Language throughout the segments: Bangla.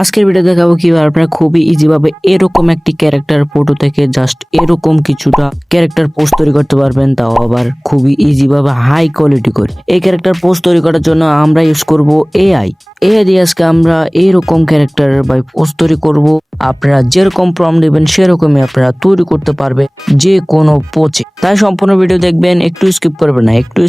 আজকের ভিডিও দেখাবো কীভাবে আপনারা খুবই ইজি ভাবে এরকম একটি ক্যারেক্টার ফটো থেকে জাস্ট এরকম কিছুটা ক্যারেক্টার পোস্ট তৈরি করতে পারবেন, তাও আবার খুবই ইজি ভাবে হাই কোয়ালিটি করে। এই ক্যারেক্টার পোস্ট তৈরি করার জন্য আমরা ইউজ করব এআই এআই দিয়ে আজকে আমরা এরকম ক্যারেক্টার বা পোস্ট তৈরি করব। আপনারা যেরকম প্রম নেবেন, সেরকমই আপনারা তৈরি করতে পারবে যে কোনো পোচে। তাই সম্পূর্ণ ভিডিও দেখবেন, একটু স্কিপ করবেন না। একটু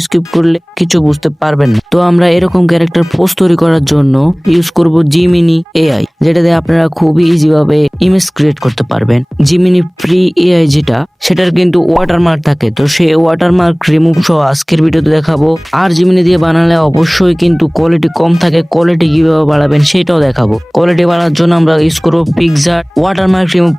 স্কিপ করলে কিছু বুঝতে পারবেন না। তো আমরা এরকম ক্যারেক্টার পোস্ট তৈরি করার জন্য ইউজ করব জিমিনি এআই যেটা দিয়ে আপনারা খুবই ইজি ভাবে ইমেজ ক্রিয়েট করতে পারবেন। জিমিনি ফ্রি এআই যেটা, সেটার কিন্তু ওয়াটারমার্ক থাকে। তো সেই ওয়াটারমার্ক রিমুভ সহ আজকের ভিডিওতে দেখাবো। আর জিমিনি দিয়ে বানালে অবশ্যই কিন্তু কোয়ালিটি কম থাকে। কোয়ালিটি কীভাবে বাড়াবেন সেটাও দেখাবো। কোয়ালিটি বাড়ার জন্য আমরা ইউজ করব পিকজার ওয়াটারমার্ক রিমুভ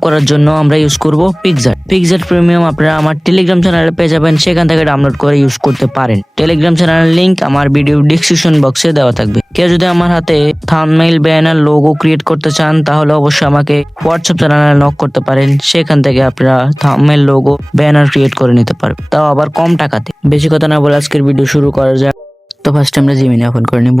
করার জন্য আমরা ইউজ করব পিকজার পিকজার প্রিমিয়াম আপনারা আমার টেলিগ্রাম চ্যানেলে পেয়ে যাবেন, সেখান থেকে ডাউনলোড করে ইউজ করতে পারেন। টেলিগ্রাম চ্যানেলের লিংক আমার ভিডিও ডিসক্রিপশন বক্সে দেওয়া থাকবে। কেউ যদি আমার হাতে থাম্বনেইল ব্যানার লোগো ক্রিয়েট করতে চান, তাহলে অবশ্যই আমাকে হোয়াটসঅ্যাপ চ্যানেলে নক করতে পারেন। সেখান থেকে আপনারা থাম্বনেইল লোগো ব্যানার ক্রিয়েট করে নিতে পারবেন। তাও আবার কম টাকাতে। বেশি কথা না বলে আজকের ভিডিও শুরু করা যাক। তো ফার্স্ট আমরা জিমিনি ওপেন করে নেব।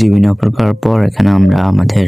জিমিনি ওপেন করার পর এখানে আমরা আমাদের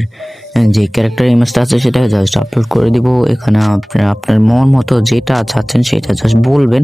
যে ক্যারেক্টার ইমেজটা আছে সেটা জাস্ট আপলোড করে দিব। এখানে আপনার আপনার মন মতো যেটা চাচ্ছেন সেটা জাস্ট বলবেন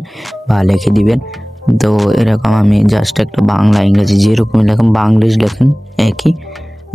বা লিখে দিবেন। তো এরকম আমি জাস্ট একটা বাংলা ইংরেজি যেরকম লেখেন, বাংলিশ লেখেন, একই।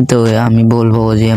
তো আমি বলব যে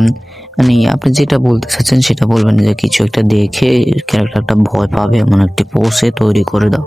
মানে আপনি যেটা বলতে চাচ্ছেন সেটা বলবেন যে, কিছু একটা দেখে ক্যারেক্টারটা ভয় পাবে, এমন একটি পোষে তৈরি করে দাও।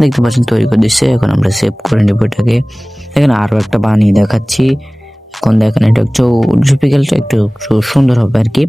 দেখতে পাচ্ছেন, তৈরি করে দিচ্ছে। এখন আমরা সেভ করে নেব এটাকে। এখানে আরও একটা বানিয়ে দেখাচ্ছি। এখন দেখেন এটা একটু জুপিক্যালটা একটু সুন্দর হবে আর কি।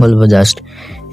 বলব জাস্ট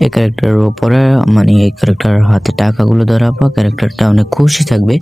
এই ক্যারেক্টারের ওপরে মানে এই ক্যারেক্টার হাতে টাকাগুলো ধরাবো ক্যারেক্টারটা অনেক খুশি থাকবে।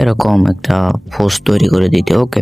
এরকম একটা পোস্ট তৈরি করে দিতে ওকে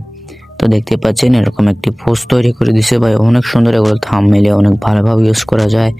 তো দেখতে পাচ্ছেন এরকম একটি পোস্ট তৈরি করে দিছে ভাই। অনেক সুন্দর এগুলো থাম মেলে অনেক ভালোভাবে ইউজ করা যায়।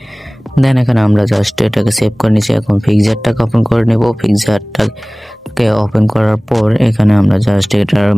দেন এখানে আমরা জাস্ট এটাকে সেভ করে নিচ্ছি। এখন ফিক্সারটাকে ওপেন করে নেব। ফিক্সারটাকে ওপেন করার পর এখানে আমরা জাস্ট এটার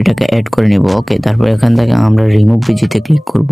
এটাকে অ্যাড করে নিব। ওকে তারপর এখান থেকে আমরা রিমুভ বিজিতে ক্লিক করব।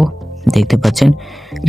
দেখতে পাচ্ছেন?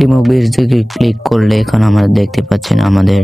রিমুভ বিজিতে ক্লিক করলে এখন আমরা দেখতে পাচ্ছেন আমাদের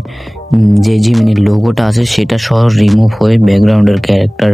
যে জিমিনির লোগোটা আছে, সেটা সহ রিমুভ হয়ে ব্যাকগ্রাউন্ডের ক্যারেক্টার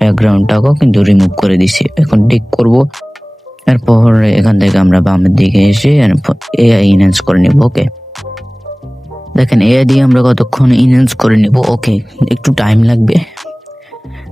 ব্যাকগ্রাউন্ডটাকেও কিন্তু রিমুভ করে দিছি এখন টিক করব। এরপর এখান থেকে আমরা বামের দিকে এসে এআই ইনহ্যান্স করে নিব ওকে দেখেন এআই দিয়ে আমরা কতক্ষণ ইনহ্যান্স করে নিব ওকে একটু টাইম লাগবে।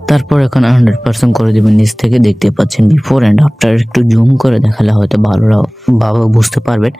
তারপর এখন হান্ড্রেড পার্সেন্ট করে দেবেন নিচ থেকে, দেখতে পাচ্ছেন বিফোর অ্যান্ড আফটার একটু জুম করে দেখালে হয়তো ভালো বাবা বুঝতে পারবেন।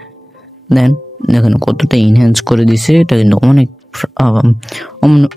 দেন দেখেন কতটা ইনহ্যান্স করে দিছে, এটা কিন্তু অনেক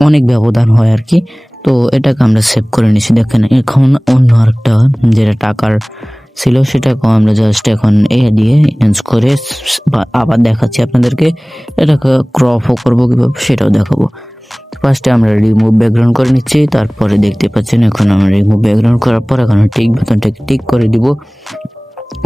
অনেক ব্যবধান হয় আর কি। তো এটাকে আমরা সেভ করে নিছি। দেখেন, এখন অন্য আরেকটা, যেটা টাকার ছিল সেটাকেও আমরা জাস্ট এখন এ দিয়ে ইনহ্যান্স করে আবার দেখাচ্ছি আপনাদেরকে। এটাকে ক্রপও করব কীভাবে সেটাও দেখাবো। ফার্স্টে আমরা রিমুভ ব্যাকগ্রাউন্ড করে নিচ্ছি, তারপরে দেখতে পাচ্ছেন এখন আমরা রিমুভ ব্যাকগ্রাউন্ড করার পর এখন টিক বেতনটাকে টিক করে দিব।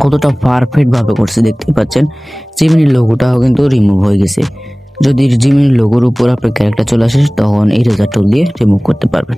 কতটা পারফেক্ট ভাবে করছে দেখতে পাচ্ছেন। জিমিনির লোগোটাও কিন্তু রিমুভ হয়ে গেছে। যদি জিমিনির লোগোর উপর আপনার ক্যারেক্টার চলে আসে, তখন এই রেজার টুল দিয়ে রিমুভ করতে পারবেন।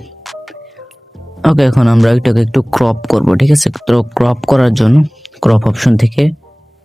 ওকে এখন আমরা এটাকে একটু ক্রপ করব, ঠিক আছে? তো ক্রপ করার জন্য ক্রপ অপশন থেকে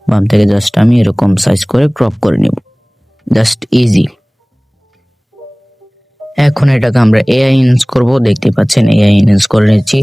বাম থেকে জাস্ট আমি এরকম সাইজ করে ক্রপ করে নিব। জাস্ট ইজি এখন এটাকে আমরা এআই ইনস করব, দেখতে পাচ্ছেন এআই ইনস করে নিচ্ছি।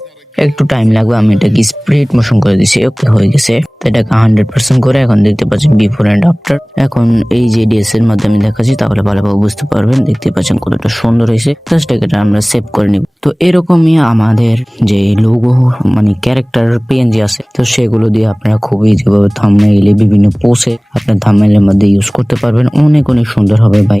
একটু টাইম লাগবে, আমি এটাকে স্প্রিড মোশন করে দিছি ওকে হয়ে গেছে। তো এটাকে হান্ড্রেড পার্সেন্ট করে এখন দেখতে পাচ্ছেন বিফোর অ্যান্ড আফটার এখন এই যে ডিএস এর মাধ্যমে দেখাচ্ছি, তাহলে ভালোভাবে বুঝতে পারবেন, দেখতে পাচ্ছেন কতটা সুন্দর হয়েছে। জাস্ট এটা আমরা সেভ করে নিব। তো এরকমই আমাদের যে লোগো মানে ক্যারেক্টার পিএনজি আছে, তো সেগুলো দিয়ে আপনারা খুবই যেভাবে থামনেইলে বিভিন্ন পোস্টে আপনার থামনেইলের মধ্যে ইউজ করতে পারবেন। অনেক অনেক সুন্দর হবে ভাই।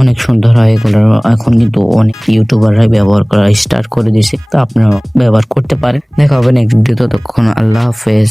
অনেক সুন্দর হয় এগুলো এখন কিন্তু অনেক ইউটিউবাররাই ব্যবহার করা স্টার্ট করে দিয়েছে। তো আপনারা ব্যবহার করতে পারেন। দেখা হবে নেক্সট ভিডিও ততক্ষণ আল্লাহ হাফেজ।